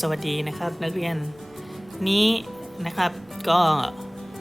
สวัสดีนะครับนักเรียนนี้นะครับก็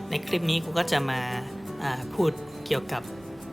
ในคลิปนี้กูก็จะมาพูดเกี่ยวกับ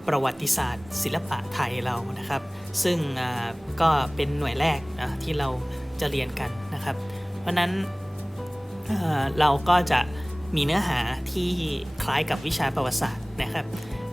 ประวัติศาสตร์ ศิลปะไทยเรานะครับ ซึ่งก็เป็นหน่วยแรกที่เราจะเรียนกันนะครับ เพราะนั้นเเราก็จะมีเนื้อหาที่คล้ายกับวิชาประวัติศาสตร์นะครับ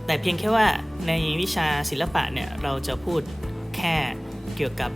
แต่เพียงแค่ว่าในวิชาศิลปะเนี่ยเราจะพูดแค่เกี่ยวกับ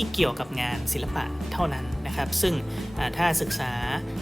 ที่เกี่ยวกับงานศิลปะเท่านั้นนะครับ ซึ่งถ้าศึกษา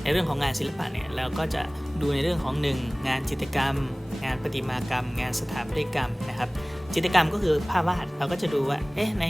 ในเรื่องของงานศิลปะเนี่ยเราก็จะดูในเรื่องของ 1 งานจิตรกรรม งานประติมากรรม งานสถาปัตยกรรมนะครับจิตรกรรมก็คือภาพวาดเราก็จะดูว่าเอ๊ะใน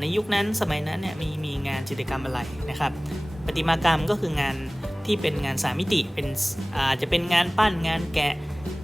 ในยุคนั้นสมัยนั้นเนี่ยมีมีงานจิตรกรรมอะไรนะครับประติมากรรมก็คืองานที่เป็นงานสามมิติเป็นอาจจะเป็นงานปั้นงานแกะ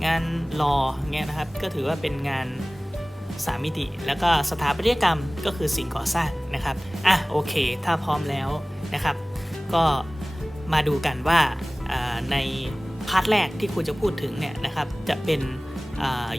งานลอเงี้ยนะครับ ก็ถือว่าเป็นงาน สามมิติ แล้วก็สถาปัตยกรรมก็คือสิ่งก่อสร้างนะครับอะโอเค ถ้าพร้อมแล้วนะครับ ก็มาดูกันว่าในพาร์ทแรกที่ครูจะพูดถึงเนี่ยนะครับจะเป็น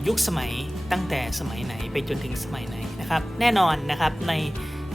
ยุคสมัยตั้งแต่สมัยไหนไปจนถึงสมัยไหนนะครับ แน่นอนนะครับใน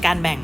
การแบ่ง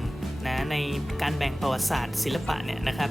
นะในการแบ่งประวัติศาสตร์ศิลปะเนี่ยนะครับ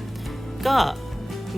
ก็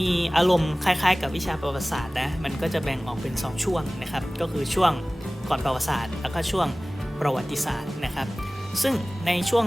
มีอารมณ์คล้ายๆ กับวิชาประวัติศาสตร์นะมันก็จะแบ่งออกเป็น 2 ช่วงนะครับ ก็คือช่วง ก่อนประวัติศาสตร์ แล้วก็ช่วงประวัติศาสตร์นะครับ ซึ่งในช่วง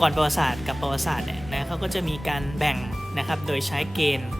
ก่อนประวัติศาสตร์กับประวัติศาสตร์เนี่ยนะเขาก็จะมีการแบ่งนะครับโดยใช้เกณฑ์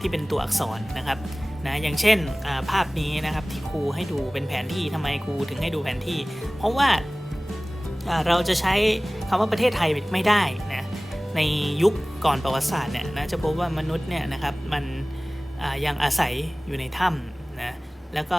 ที่เป็นตัวอักษรนะครับนะอย่างเช่นภาพนี้นะครับที่ครูให้ดูเป็นแผนที่ทำไมครูถึงให้ดูแผนที่ เพราะว่าเราจะใช้คำว่าประเทศไทยไม่ได้นะในยุคก่อนประวัติศาสตร์เนี่ยนะจะพบว่ามนุษย์เนี่ยนะครับมันยังอาศัยอยู่ในถ้ำนะแล้วก็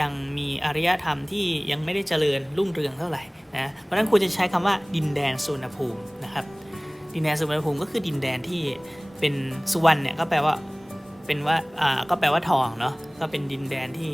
ยังมีอารยธรรมที่ยังไม่ได้เจริญรุ่งเรืองเท่าไหร่นะเพราะฉะนั้นควรจะใช้คำว่าดินแดนสุวรรณภูมินะครับ ดินแดนสุวรรณภูมิก็คือดินแดนที่เป็นสุวรรณเนี่ยก็แปลว่าเป็นว่าอ่าก็แปลว่าทองเนาะก็เป็นดินแดนที่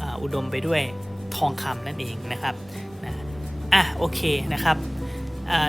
อ่าอุดมไปด้วยทองคำนั่นเองนะครับนะอะโอเคนะครับ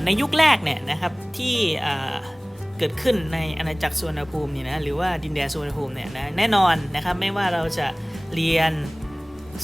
ในยุคแรกเนี่ยนะครับที่เกิดขึ้นในอาณาจักรสุวรรณภูมิเนี่ยนะหรือว่าดินแดนสุวรรณภูมิเนี่ยนะแน่นอนนะครับไม่ว่าเราจะเรียน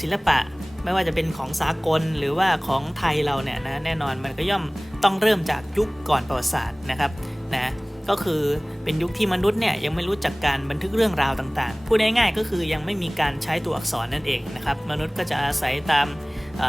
ศิลปะไม่ว่าจะเป็นของสากลหรือว่าของไทยเราเนี่ยนะแน่นอนมันก็ย่อมต้องเริ่มจากยุคก่อนประวัติศาสตร์นะครับนะก็คือเป็นยุคที่มนุษย์เนี่ยยังไม่รู้จักการบันทึกเรื่องราวต่างๆ พูดง่ายๆก็คือยังไม่มีการใช้ตัวอักษรนั่นเองนะครับมนุษย์ก็จะอาศัยตาม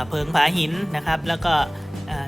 เพิงผาหินนะครับ แล้วก็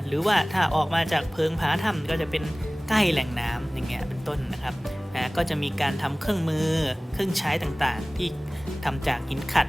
หรือว่าถ้าออกมาจากเพิงผาถ้ำก็จะเป็นใกล้แหล่งน้ำอย่างเงี้ยเป็นต้นนะครับนะก็จะมีการทำเครื่องมือเครื่องใช้ต่างๆ ที่ทำจากหินขัด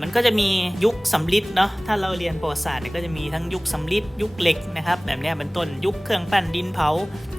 มันก็จะมียุคสำริดเนาะถ้าเราเรียนประวัติศาสตร์เนี่ยก็จะมีทั้งยุคสำริดยุคเหล็กนะครับแบบนี้เป็นต้นยุคเครื่องปั้นดินเผา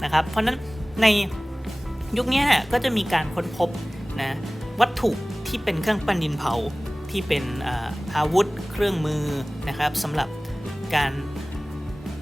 นะครับเพราะฉะนั้นในยุคเนี้ยก็จะมีการค้นพบนะวัตถุที่เป็นเครื่องปั้นดินเผาที่เป็นอาวุธเครื่องมือนะครับสำหรับการ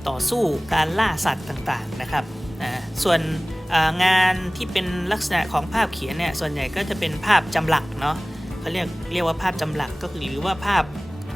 ต่อสู้การล่าสัตว์ต่างๆนะครับนะส่วนงานที่เป็นลักษณะของภาพเขียนเนี่ยส่วนใหญ่ก็จะเป็นภาพจำหลักเนาะ เขาเรียกเรียกว่าภาพจำหลักก็คือหรือว่าภาพ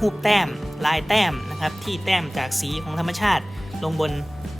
รูปแต้มลายแต้มนะครับที่แต้มจากสีของธรรมชาติ ลงบน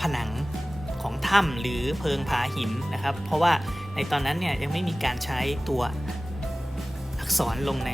ผนังของถ้ำหรือเพิงผาหินนะครับ เพราะว่าในตอนนั้นเนี่ยยังไม่มีการใช้ตัวอักษรลงใน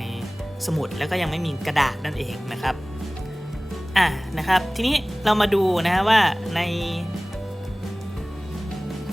สมุดแล้วก็ยังไม่มีกระดาษนั่นเองนะครับอะนะครับทีนี้เรามาดูนะฮะว่าใน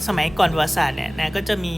สมัยก่อนประวัติศาสตร์เนี่ยนะก็จะมี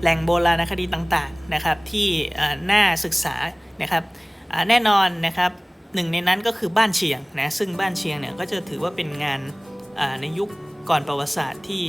แหล่งโบราณคดีต่างๆนะครับที่น่าศึกษานะครับแน่นอนนะครับหนึ่งในนั้นก็คือบ้านเชียงนะซึ่งบ้านเชียงเนี่ยก็จะถือว่าเป็นงานในยุคก่อนประวัติศาสตร์ที่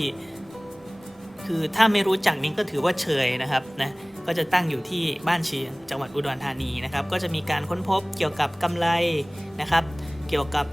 คือถ้าไม่รู้จักนี้ก็ถือว่าเชยนะครับนะก็จะตั้งอยู่ที่บ้านเชียง จังหวัดอุดรธานีนะครับ ก็จะมีการค้นพบเกี่ยวกับกำไรนะครับ เกี่ยวกับ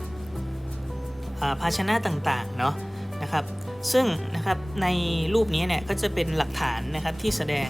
ภาชนะต่างๆเนาะนะครับ ซึ่งนะครับในรูปนี้เนี่ยก็จะเป็นหลักฐานนะครับที่แสดง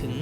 ถึง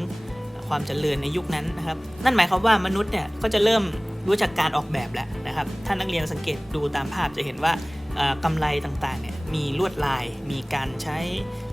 ความเจริญในยุคนั้นนะครับ นั่นหมายความว่ามนุษย์เนี่ยก็จะเริ่มรู้จักการออกแบบแล้วนะครับ ถ้านักเรียนสังเกตดูตามภาพจะเห็นว่าอ่ากำไรต่างๆเนี่ยมีลวดลาย มีการใช้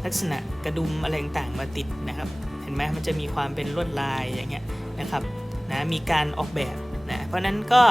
ลักษณะกระดุมอะไรต่างๆมาติดนะครับ เห็นไหมมันจะมีความเป็นลวดลายอย่างเงี้ยนะครับนะมีการออกแบบนะเพราะนั้นก็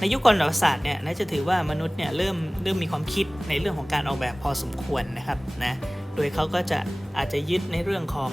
ในยุคก่อนประวัติศาสตร์เนี่ยน่าจะถือว่ามนุษย์เนี่ยเริ่มเริ่มมีความคิดในเรื่องของการออกแบบพอสมควรนะครับนะโดยเขาก็จะอาจจะยึดในเรื่องของ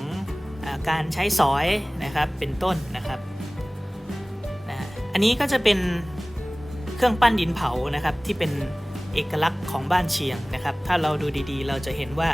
อการใช้สอยนะครับเป็นต้นนะครับนะอันนี้ก็จะเป็นเครื่องปั้นดินเผานะครับที่เป็นเอกลักษณ์ของบ้านเชียงนะครับ ถ้าเราดูดีๆ เราจะเห็นว่า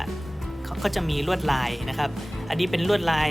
เขาก็จะมีลวดลายนะครับ อันนี้เป็นลวดลาย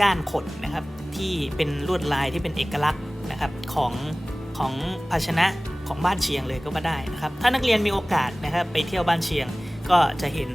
ก้านขดนะครับที่เป็นลวดลายที่เป็นเอกลักษณ์นะครับของ ของภาชนะของบ้านเชียงเลยก็มาได้นะครับ ถ้านักเรียนมีโอกาสนะครับไปเที่ยวบ้านเชียงก็จะเห็น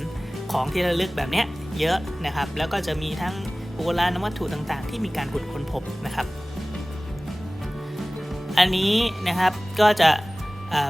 ของที่ระลึกแบบนี้เยอะนะครับ แล้วก็จะมีทั้งโบราณวัตถุต่างๆ ที่มีการขุดค้นพบนะครับ อันนี้นะครับก็จะ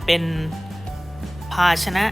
เป็นภาชนะ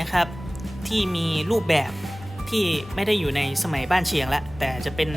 นะครับที่มีรูปแบบที่ไม่ได้อยู่ในสมัยบ้านเชียงละแต่จะเป็น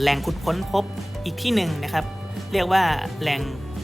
แหล่งขุดค้นพบอีกที่หนึ่งนะครับ เรียกว่าแหล่ง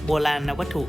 โบราณวัตถุ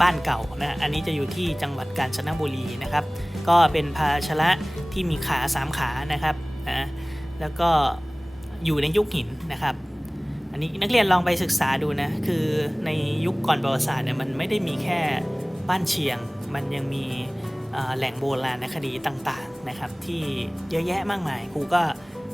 บ้านเก่านะอันนี้จะอยู่ที่จังหวัดกาญจนบุรีนะครับ ก็เป็นภาชนะที่มีขาสามขานะครับนะแล้วก็อยู่ในยุคหินนะครับ อันนี้นักเรียนลองไปศึกษาดูนะ คือในยุคก่อนประวัติศาสตร์เนี่ยมันไม่ได้มีแค่บ้านเชียง มันยังมีแหล่งโบราณคดีต่างๆนะครับ ที่เยอะแยะมากมายครูก็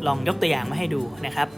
ลองยกตัวอย่างมาให้ดูนะครับ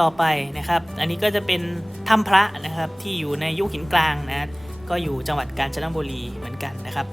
ต่อไปนะครับ อันนี้ก็จะเป็นถ้ำพระนะครับที่อยู่ในยุคหินกลางนะก็อยู่จังหวัดกาญจนบุรีเหมือนกันนะครับ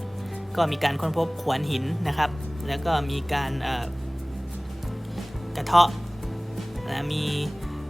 ก็มีการค้นพบขวานหินนะครับ แล้วก็มีการกระเทาะนะมี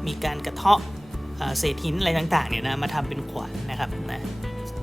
มีการกระเทาะเศษหินอะไรต่างๆเนี่ยนะมาทำเป็นขวานนะครับนะ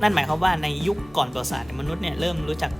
นั่นหมายความว่าในยุคก่อนประวัติศาสตร์มนุษย์เนี่ยเริ่มรู้จัก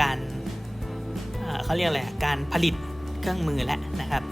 การเขาเรียกอะไรการผลิตเครื่องมือแล้วนะครับ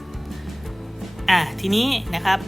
อะทีนี้นะครับ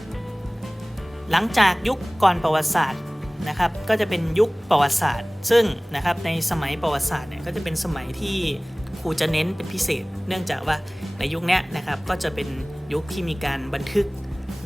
หลังจากยุคก่อนประวัติศาสตร์นะครับ ก็จะเป็นยุคประวัติศาสตร์ ซึ่งนะครับในสมัยประวัติศาสตร์เนี่ยก็จะเป็นสมัยที่ครูจะเน้นเป็นพิเศษ เนื่องจากว่าในยุคเนี้ยนะครับก็จะเป็นยุคที่มีการบันทึก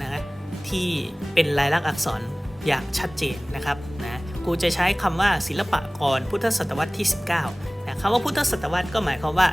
นะที่เป็นลายลักษณ์อักษรอย่างชัดเจนนะครับนะครูจะใช้คำว่าศิลปะก่อนพุทธศตวรรษที่ 19นะคำว่าพุทธศตวรรษก็หมายความว่า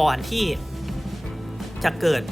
ก่อนที่จะเกิด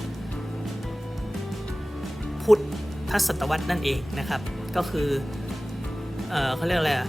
ทศตวรรษนั่นเองนะครับ ก็คือเออเขาเรียกอะไรอะ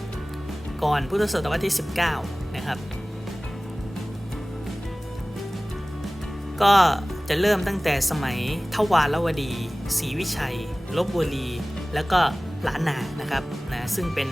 ก่อนพุทธศตวรรษที่ 19 นะครับ ก็จะเริ่มตั้งแต่สมัยทวารวดีศรีวิชัยลบบุรี แล้วก็ล้านนานะครับนะซึ่งเป็น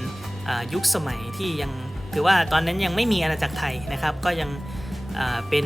ยุคสมัยที่ยังถือว่าตอนนั้นยังไม่มีอาณาจักรไทยนะครับ ก็ยังเป็น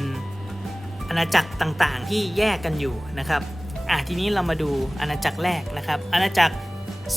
อาณาจักรต่างๆที่แยกกันอยู่นะครับ อะทีนี้เรามาดูอาณาจักรแรกนะครับ อาณาจักร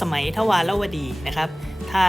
สมัยทวารวดีนะครับ ถ้า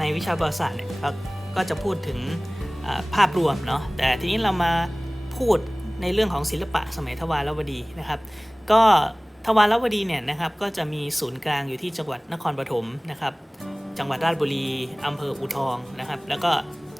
ในวิชาประวัติศาสตร์เนี่ยก็ก็จะพูดถึงภาพรวมเนาะแต่ทีนี้เรามาพูดในเรื่องของศิลปะสมัยทวารวดีนะครับ ก็ทวารวดีเนี่ยนะครับก็จะมีศูนย์กลางอยู่ที่จังหวัดนครปฐมนะครับ จังหวัดราชบุรีอำเภออูทองนะครับ แล้วก็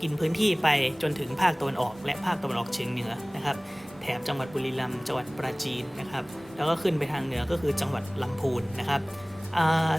กินพื้นที่ไปจนถึงภาคตะวันออกและภาคตะวันออกเฉียงเหนือนะครับ ถบจังหวัดบุรีรัมย์จังหวัดปราจีนนะครับ แล้วก็ขึ้นไปทางเหนือก็คือจังหวัดลำพูนนะครับ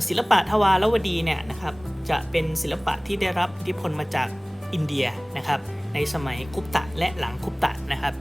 ศิลปะทวารวดีเนี่ยนะครับจะเป็นศิลปะที่ได้รับอิทธิพลมาจากอินเดียนะครับในสมัยกุปตะและหลังกุปตะนะครับ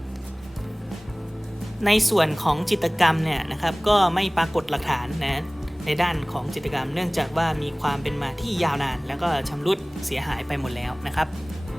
ในส่วนของจิตรกรรมเนี่ยนะครับก็ไม่ปรากฏหลักฐานนะในด้านของจิตรกรรม เนื่องจากว่ามีความเป็นมาที่ยาวนาน แล้วก็ชำรุดเสียหายไปหมดแล้วนะครับ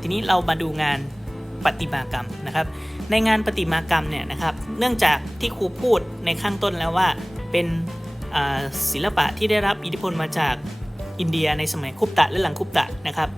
ทีนี้เรามาดูงาน ประติมากรรมนะครับ ในงานประติมากรรมเนี่ยนะครับ เนื่องจากที่ครูพูดในข้างต้นแล้วว่าเป็นศิลปะที่ได้รับอิทธิพลมาจากอินเดียในสมัยคุปตะและหลังคุปตะนะครับ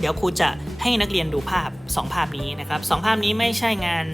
เดี๋ยวครูจะให้นักเรียนดูภาพ 2 ภาพนี้นะครับสองภาพนี้ไม่ใช่งาน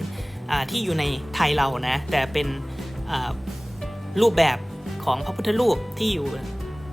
ที่อยู่ในไทยเรานะแต่เป็นรูปแบบของพระพุทธรูปที่อยู่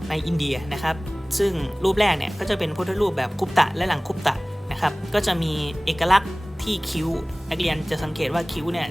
ในอินเดียนะครับ ซึ่งรูปแรกเนี่ยก็จะเป็นพุทธรูปแบบคุปตะและหลังคุปตะ นะครับ ก็จะมีเอกลักษณ์ที่คิ้วนักเรียนจะสังเกตว่าคิ้วเนี่ย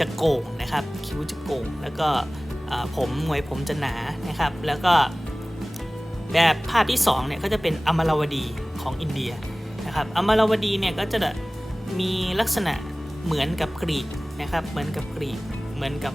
จะโก่งนะครับ คิ้วจะโก่ง แล้วก็ผมมวยผมจะหนานะครับ แล้วก็แบบภาพที่2เนี่ยก็จะเป็นอมราวดีของอินเดียนะครับอมราวดีเนี่ยก็จะมีลักษณะเหมือนกับกรีกนะครับ เหมือนกับกรีก เหมือนกับ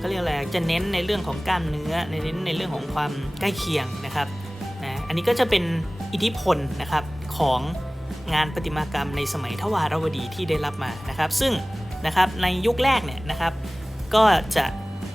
ก็เรียกอะไรจะเน้นในเรื่องของกล้ามเนื้อในเน้นในเรื่องของความใกล้เคียงนะครับนะอันนี้ก็จะเป็นอิทธิพลนะครับของ งานประติมากรรมในสมัยทวารวดีที่ได้รับมานะครับ ซึ่งนะครับในยุคแรกเนี่ยนะครับ ก็จะ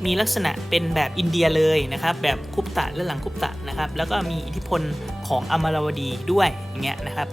มีลักษณะเป็นแบบอินเดียเลยนะครับ แบบคุปตะและหลังคุปตะนะครับ แล้วก็มีอิทธิพลของอมรวดีด้วยอย่างเงี้ยนะครับ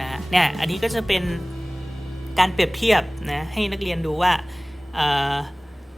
นะเนี่ยอันนี้ก็จะเป็นการเปรียบเทียบนะให้นักเรียนดูว่า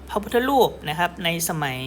พระพุทธรูปนะครับในสมัย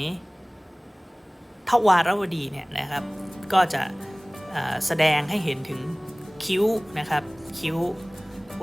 ทวารวดีเนี่ยนะครับ ก็จะแสดงให้เห็นถึง คิ้วนะครับคิ้ว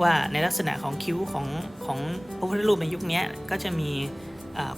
ว่าในลักษณะของคิ้วของของพระพุทธรูปในยุคนี้ก็จะมี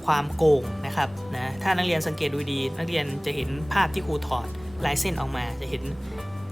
ความโกงนะครับนะถ้านักเรียนสังเกตดูดีนักเรียนจะเห็นภาพที่ครูถอดลายเส้นออกมาจะเห็น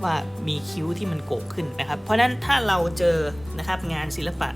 ว่ามีคิ้วที่มันโก่งขึ้นนะครับ เพราะฉะนั้นถ้าเราเจอนะครับงานศิลปะ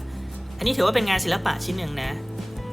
อันนี้ถือว่าเป็นงานศิลปะชิ้นหนึ่งนะ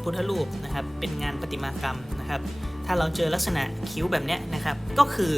พุทธรูปนะครับเป็นงานประติมากรรมนะครับ ถ้าเราเจอลักษณะคิ้วแบบนี้นะครับ ก็คือ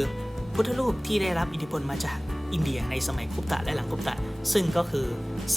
พุทธรูปที่ได้รับอิทธิพลมาจาก อินเดียในสมัยกุปตะและหลังกุปตะ ซึ่งก็คือ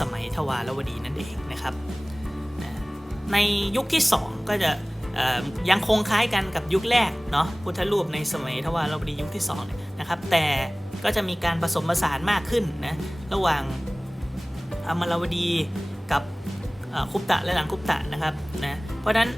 สมัยทวารวดีนั่นเองนะครับในยุคที่ 2 ก็จะยังคงคล้ายกันกับยุคแรกเนาะพุทธรูปในสมัยทวารวดียุคที่2เนี่ยนะครับ แต่ก็จะมีการผสมผสานมากขึ้นนะระหว่างอมรวดีกับคุปตะและหลังคุปตะนะครับนะเพราะฉะนั้น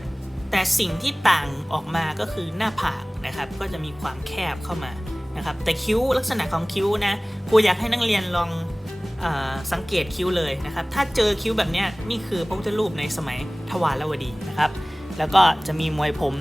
แต่สิ่งที่ต่างออกมาก็คือหน้าผากนะครับ ก็จะมีความแคบเข้ามา นะครับแต่คิ้วลักษณะของคิ้วนะครูอยากให้นักเรียนลองอสังเกตคิ้วเลยนะครับถ้าเจอคิ้วแบบนี้นี่คือพระพุทธรูปในสมัยทวารวดีนะครับ แล้วก็จะมีมวยผม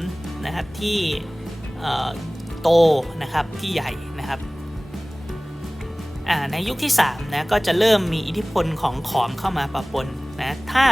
นะครับที่โตนะครับที่ใหญ่นะครับในยุคที่3นะก็จะเริ่มมีอิทธิพลของขอมเข้ามาปะปนนะถ้า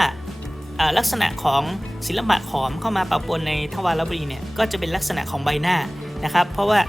ลักษณะของศิลปะขอมเข้ามาปะปนในทวารวดีเนี่ยก็จะเป็นลักษณะของใบหน้านะครับ เพราะว่า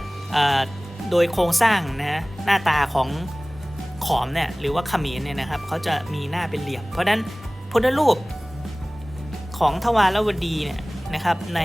โดยโครงสร้างนะหน้าตาของขอมเนี่ยหรือว่าขมรเนี่ยนะครับเขาจะมีหน้าเป็นเหลี่ยม เพราะฉะนั้นพุทธรูปของทวารวดีเนี่ยนะครับใน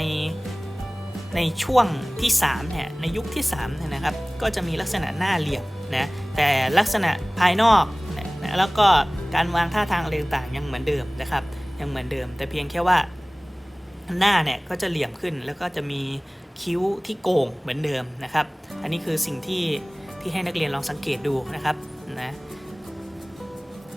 ในช่วงที่3เนี่ยในยุคที่3เนี่ยนะครับก็จะมีลักษณะหน้าเหลี่ยมนะแต่ลักษณะภายนอกนะนะแล้วก็การวางท่าทางอะไรต่างๆยังเหมือนเดิมนะครับยังเหมือนเดิม แต่เพียงแค่ว่าหน้าเนี่ยก็จะเหลี่ยมขึ้นแล้วก็จะมี คิ้วที่โก่งเหมือนเดิมนะครับ อันนี้คือสิ่งที่ที่ให้นักเรียนลองสังเกตดูนะครับนะ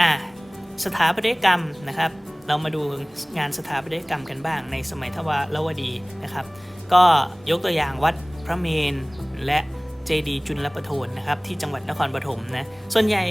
อะสถาปัตยกรรมนะครับ เรามาดูงานสถาปัตยกรรมกันบ้างในสมัยทวารวดีนะครับ ก็ยกตัวอย่างวัดพระเมนและเจดีย์จุลประโทนนะครับที่จังหวัดนครปฐมนะส่วนใหญ่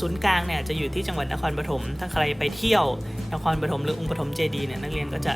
ศูนย์กลางเนี่ยจะอยู่ที่จังหวัดนครปฐมถ้าใครไปเที่ยวนครปฐมหรือองค์ปฐมเจดีย์เนี่ยนักเรียนก็จะ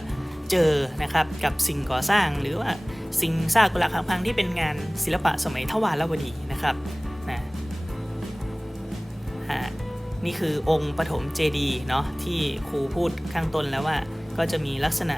เจอนะครับกับสิ่งก่อสร้าง หรือว่าสิ่งสร้างกุลาคังพังที่เป็นงานศิลปะสมัยทวารวดีนะครับนะนี่คือองค์ปฐมเจดีเนาะที่ครูพูดข้างต้นแล้วว่าก็จะมีลักษณะ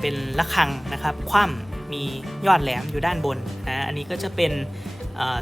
เป็นระฆังนะครับ คว่ำมียอดแหลมอยู่ด้านบนนะอันนี้ก็จะเป็น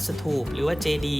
สถูปหรือว่าเจดี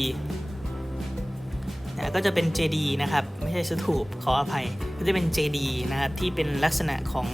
นะก็จะเป็นเจดีนะครับ ไม่ใช่สถูปขออภัยก็จะเป็นเจดีนะครับที่เป็นลักษณะของ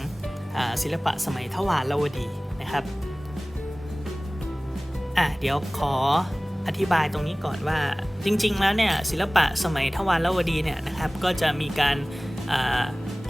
ศิลปะสมัยทวารวดีนะครับอะเดี๋ยวขออธิบายตรงนี้ก่อนว่าจริง ๆ แล้วเนี่ยศิลปะสมัยทวารวดีเนี่ยนะครับก็จะมีการ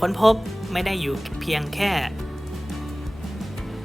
ค้นพบไม่ได้อยู่เพียงแค่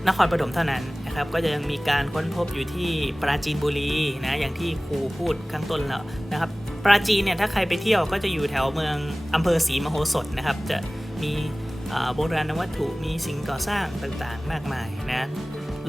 นครปฐมเท่านั้นนะครับก็จะยังมีการค้นพบอยู่ที่ปราจีนบุรีนะอย่างที่ครูพูดข้างต้นแล้วนะครับปราจีนเนี่ยถ้าใครไปเที่ยวก็จะอยู่แถวเมืองอำเภอศรีมโหสถนะครับจะมี โบราณวัตถุมีสิ่งก่อสร้างต่างๆ มากมายนะ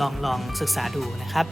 ลองลองศึกษาดูนะครับ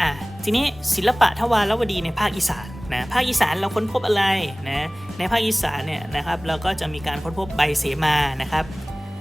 อะทีนี้ศิลปะทวารวดีในภาคอีสานนะภาคอีสานเราค้นพบอะไรนะในภาคอีสานเนี่ยนะครับเราก็จะมีการค้นพบใบเสมานะครับ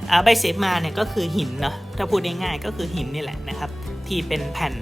อ่าใบเสมาเนี่ยก็คือหินเนาะถ้าพูดง่ายๆก็คือหินนี่แหละนะครับที่เป็นแผ่น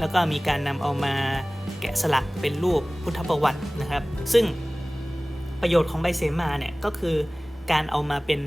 แล้วก็มีการนำเอามาแกะสลักเป็นรูปพุทธประวัตินะครับ ซึ่งประโยชน์ของใบเสมาเนี่ยก็คือ การเอามาเป็น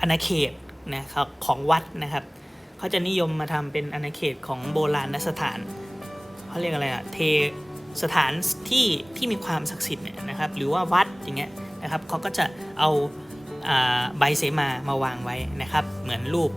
อาณาเขตนะครับของวัดนะครับเขาจะนิยมมาทำเป็นอาณาเขตของโบราณสถานเขาเรียกอะไรอะเทสถานที่ที่มีความศักดิ์สิทธิ์เนี่ยนะครับ หรือว่าวัดอย่างเงี้ยนะครับเขาก็จะเอาใบเสมามาวางไว้นะครับ เหมือนรูป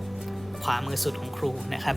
ขวามือสุดของครูนะครับ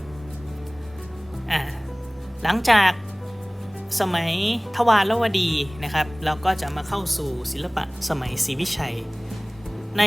หลังจากสมัยทวารวดีนะครับ เราก็จะมาเข้าสู่ศิลปะสมัยศรีวิชัย ใน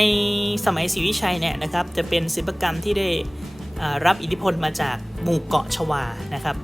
สมัยศรีวิชัยเนี่ยนะครับจะเป็นศิลปกรรมที่ได้รับอิทธิพลมาจากหมู่เกาะชวานะครับ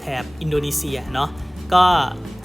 แถบอินโดนีเซียเนาะก็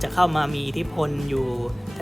จะเข้ามามีอิทธิพลอยู่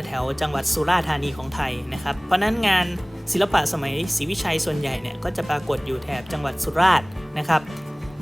แถวจังหวัดสุราษฎร์ธานีของไทยนะครับ เพราะนั้นงานศิลปะสมัยศรีวิชัยส่วนใหญ่เนี่ยก็จะปรากฏอยู่แถบจังหวัดสุราษฎร์นะครับ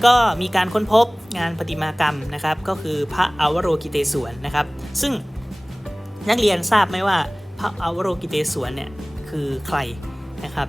ก็มีการค้นพบงานประติมากรรมนะครับ ก็คือพระอวโรกิเตศวรนะครับ ซึ่งนักเรียนทราบไหมว่าพระอวโรกิเตศวรเนี่ย คือใครนะครับ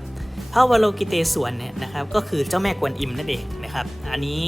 พระวโรกิเตศวรเนี่ยนะครับก็คือเจ้าแม่กวนอิมนั่นเองนะครับ อันนี้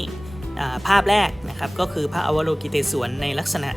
ภาพแรกนะครับก็คือพระอวโรกิเตศวรในลักษณะ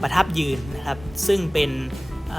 ประทับยืนนะครับ ซึ่งเป็นอ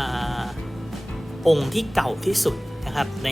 องค์ที่เก่าที่สุดนะครับใน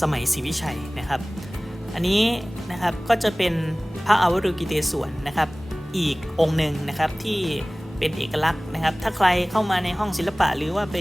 สมัยศรีวิชัยนะครับ อันนี้นะครับก็จะเป็นพระอวรุกิเตศวรนะครับอีกองค์หนึ่งนะครับที่เป็นเอกลักษณ์นะครับ ถ้าใครเข้ามาในห้องศิลปะหรือว่าไป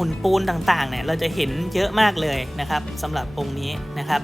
หุ่นปูนต่างๆเนี่ยเราจะเห็นเยอะมากเลยนะครับสำหรับองค์นี้นะครับ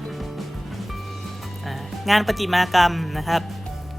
งานประติมากรรมนะครับ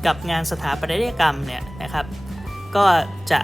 กับงานสถาปัตยกรรมเนี่ยนะครับ ก็จะ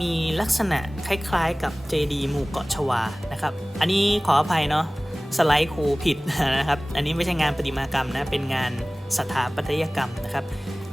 มีลักษณะคล้ายๆกับเจดีหมู่เกาะชวานะครับ อันนี้ขออภัยเนาะสไลด์ครูผิดนะครับ อันนี้ไม่ใช่งานประติมากรรมนะ เป็นงานสถาปัตยกรรมนะครับ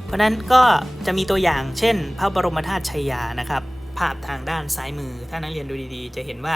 เพราะนั้นก็จะมีตัวอย่างเช่น พระบรมธาตุชัยยานะครับ ภาพทางด้านซ้ายมือ ถ้านักเรียนดูดีๆ จะเห็นว่า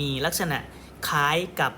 มีลักษณะคล้ายกับ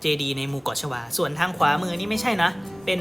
เจดีในหมู่เกาะชวา ส่วนทางขวามือนี่ไม่ใช่นะ เป็น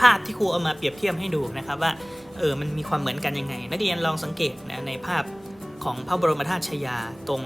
ภาพที่ครูเอามาเปรียบเทียบให้ดูนะครับว่าเออมันมีความเหมือนกันยังไง นักเรียนลองสังเกตนะในภาพของพระบรมธาตุชยาตรง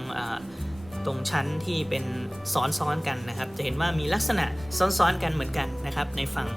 ตรงชั้นที่เป็นซ้อนๆกันนะครับ จะเห็นว่ามีลักษณะซ้อนๆกันเหมือนกันนะครับในฝั่ง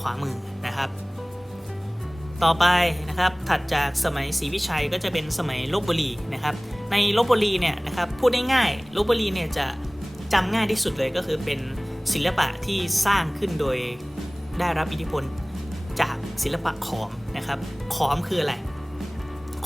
ขวามือนะครับ ต่อไปนะครับถัดจากสมัยศรีวิชัยก็จะเป็นสมัยลบบุรีนะครับ ในลบบุรีเนี่ยนะครับพูดง่ายๆลบบุรีเนี่ยจะจำง่ายที่สุดเลยก็คือเป็นศิลปะที่สร้างขึ้นโดยได้รับอิทธิพลจากศิลปะขอมนะครับ ขอมคืออะไร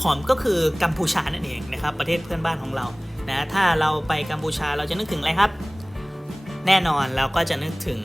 ขอมก็คือกัมพูชานั่นเองนะครับ ประเทศเพื่อนบ้านของเรานะถ้าเราไปกัมพูชาเราจะนึกถึงอะไรครับ แน่นอนเราก็จะนึกถึง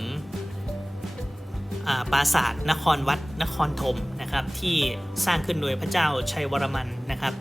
ปราสาทนครวัดนครธมนะครับที่สร้างขึ้นโดยพระเจ้าชัยวรมันนะครับ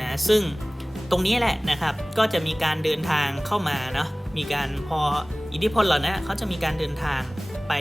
นะซึ่งตรงนี้แหละนะครับก็จะมีการเดินทางเข้ามาเนาะมีการพออิทธิพลเหล่านั้เขาจะมีการเดินทางไป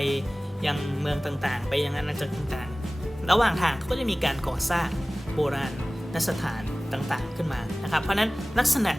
ยังเมืองต่างๆ ไปยังอาณาจักรต่างๆ ระหว่างทางเขาก็จะมีการก่อสร้างโบราณนสถานต่างๆขึ้นมานะครับ เพราะฉะนั้นลักษณะ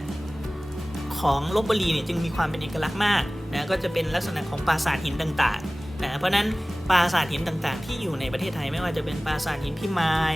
ของลบบุรีเนี่ยจึงมีความเป็นเอกลักษณ์มากนะก็จะเป็นลักษณะของปราสาทหินต่างๆ นะเพราะนั้นปราสาทหินต่างๆ ที่อยู่ในประเทศไทยไม่ว่าจะเป็นปราสาทหินพิมาย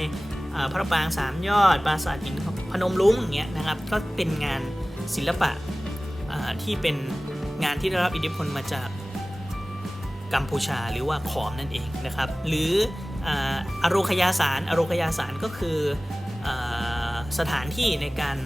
พระปรางสามยอด ปราสาทหินพนมรุ้งอย่างเงี้ยนะครับก็เป็นงานศิลปะที่เป็นงานที่ได้รับอิทธิพลมาจากกัมพูชาหรือว่าขอมนั่นเองนะครับ หรืออโรคยาสารอโรคยาสารก็คืออสถานที่ในการ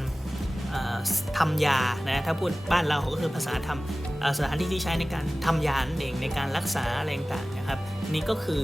อ่าทำยานะถ้าพูดบ้านเราก็คือภาษาทำสถานที่ที่ใช้ในการทำยานเองในการรักษาอะไรต่างๆนะครับนี่ก็คือ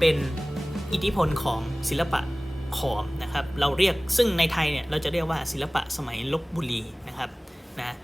เป็นอิทธิพลของศิลปะขอมนะครับเราเรียกซึ่งในไทยเนี่ยเราจะเรียกว่าศิลปะสมัยลบบุรีนะครับนะ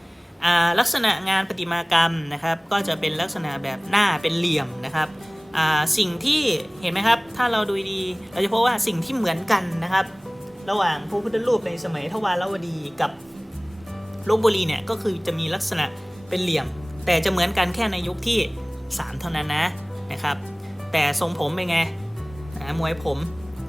ลักษณะงานประติมากรรมนะครับ ก็จะเป็นลักษณะแบบหน้าเป็นเหลี่ยมนะครับสิ่งที่เห็นไหมครับ ถ้าเราดูดีเราจะพบว่าสิ่งที่เหมือนกันนะครับ ระหว่างพระพุทธรูปในสมัยทวารวดีกับ ลบบุรีเนี่ยก็คือจะมีลักษณะเป็นเหลี่ยม แต่จะเหมือนกันแค่ในยุคที่ 3 เท่านั้นนะนะครับ แต่ทรงผมเป็นไงนะมวยผม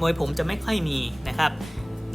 มวยผมจะไม่ค่อยมีนะครับ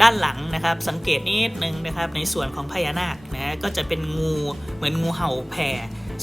ด้านหลังนะครับสังเกตนิดนึงนะครับในส่วนของพญานาคนะฮะก็จะเป็นงูเหมือนงูเห่าแผ่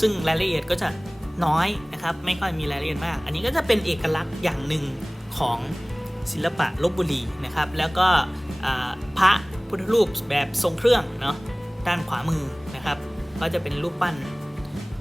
ซึ่งรายละเอียดก็จะน้อยนะครับ ไม่ค่อยมีรายละเอียดมาก อันนี้ก็จะเป็นเอกลักษณ์อย่างหนึ่งของศิลปะลบบุรีนะครับ แล้วก็พระพุทธรูปแบบทรงเครื่องเนาะ ด้านขวามือนะครับ ก็จะเป็นรูปปั้น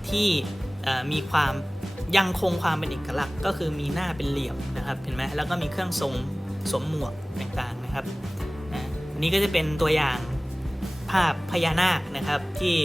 ที่มีความยังคงความเป็นเอกลักษณ์ ก็คือมีหน้าเป็นเหลี่ยมนะครับเห็นไหมแล้วก็มีเครื่องทรงสวมหมวกต่างๆนะครับนะอันนี้ก็จะเป็นตัวอย่างภาพพญานาคนะครับที่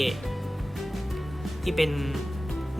ที่เป็น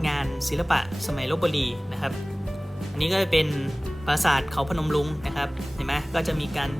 งานศิลปะสมัยลบบุรีนะครับ อันนี้ก็จะเป็นปราสาทเขาพนมลุงนะครับเห็นไหมก็จะมีการ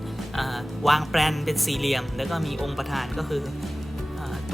าวางแปลนเป็นสี่เหลี่ยม แล้วก็มีองค์ประธานก็คือ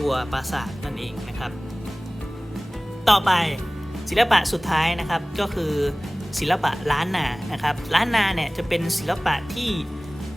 ตัวปราสาทนั่นเองนะครับ ต่อไปศิลปะสุดท้ายนะครับก็คือศิลปะล้านนานะครับล้านนาเนี่ยจะเป็นศิลปะที่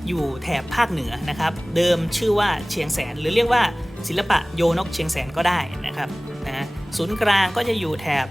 อยู่แถบภาคเหนือนะครับ เดิมชื่อว่าเชียงแสน หรือเรียกว่าศิลปะโยนกเชียงแสนก็ได้นะครับนะศูนย์กลางก็จะอยู่แถบ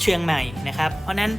เชียงใหม่นะครับ เพราะนั้น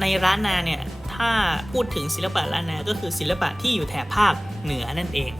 ในร้านนาเนี่ยถ้าพูดถึงศิลปะล้านนาก็คือศิลปะที่อยู่แถบภาคเหนือนั่นเอง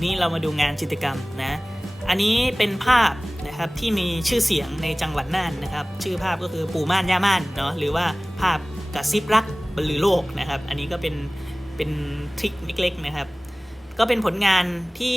ทีนี้เรามาดูงานจิตรกรรมนะอันนี้เป็นภาพนะครับที่มีชื่อเสียงในจังหวัดน่านนะครับ ชื่อภาพก็คือปู่ม่านย่าม่านเนาะหรือว่าภาพกระซิบรักบรรลือโลกนะครับ อันนี้ก็เป็นเป็นทริคเล็กๆนะครับ ก็เป็นผลงานที่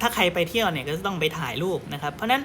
ถ้าใครไปเที่ยวเนี่ยก็ต้องไปถ่ายรูปนะครับ เพราะนั้น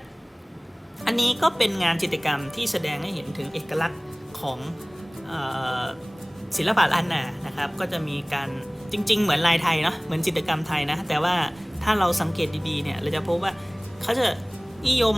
อันนี้ก็เป็นงานจิตรกรรมที่แสดงให้เห็นถึงเอกลักษณ์ของศิลปะล้านนานะครับ ก็จะมีการ จริง ๆ เหมือนลายไทยเนาะเหมือนจิตรกรรมไทยนะ แต่ว่าถ้าเราสังเกตดีๆเนี่ยเราจะพบว่าเขาจะนิยม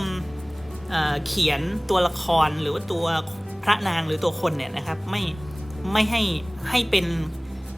เเขียนตัวละครหรือว่าตัวพระนางหรือตัวคนเนี่ยนะครับไม่ไม่ให้ให้เป็น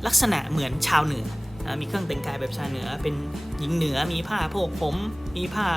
ลักษณะเหมือนชาวเหนือมีเครื่องแต่งกายแบบชาวเหนือ เป็นหญิงเหนือมีผ้าโพกผม มีผ้า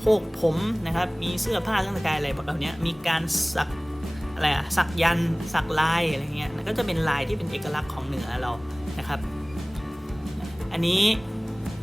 โพกผมนะครับมีเสื้อผ้าเครื่องแต่งกายอะไรแบบเหล่านี้มีการสักอะไรอะสักยันต์สักลายอะไรเงี้ยก็จะเป็นลายที่เป็นเอกลักษณ์ของเหนือเรานะครับ อันนี้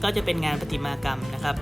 ก็จะเป็นงานประติมากรรมนะครับ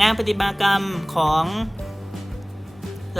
งานประติมากรรมของ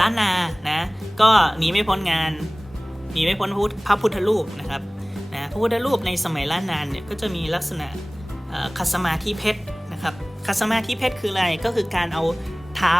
ล้านนานะก็หนีไม่พ้นงานหนีไม่พ้นพุทธพระพุทธรูปนะครับนะพระพุทธรูปในสมัยล้านนานเนี่ยก็จะมีลักษณะคัสมาธิเพชรนะครับคัสมาธิเพชรคืออะไรก็คือการเอาเท้า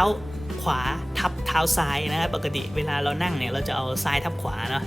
ขวาทับเท้าซ้ายนะครับปกติเวลาเรานั่งเนี่ยเราจะเอาซ้ายทับขวาเนาะ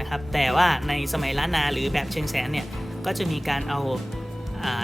นะครับแต่ว่าในสมัยล้านนาหรือแบบเชียงแสนเนี่ยก็จะมีการเอา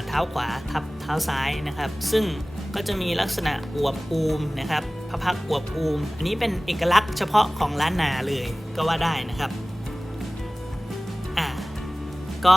เท้าขวาทับเท้าซ้ายนะครับ ซึ่งก็จะมีลักษณะอวบอูมนะครับพระพักอวบอูม อันนี้เป็นเอกลักษณ์เฉพาะของล้านนาเลยก็ว่าได้นะครับอ่าก็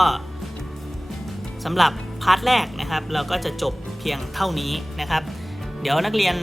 สำหรับพาร์ทแรกนะครับ เราก็จะจบเพียงเท่านี้นะครับ เดี๋ยวนักเรียน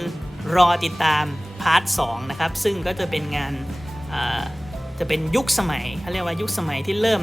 รอติดตามพาร์ท2นะครับ ซึ่งก็จะเป็นงานาจะเป็นยุคสมัยเขาเรียกว่ายุคสมัยที่เริ่ม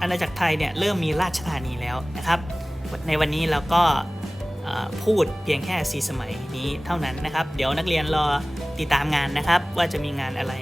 อาณาจักรไทยเนี่ยเริ่มมีราชธานีแล้วนะครับ ในวันนี้เราก็พูดเพียงแค่ 4 สมัยนี้เท่านั้นนะครับ เดี๋ยวนักเรียนรอติดตามงานนะครับ ว่าจะมีงานอะไร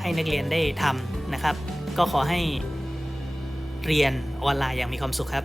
ให้นักเรียนได้ทำนะครับ ก็ขอให้เรียนออนไลน์อย่างมีความสุขครับ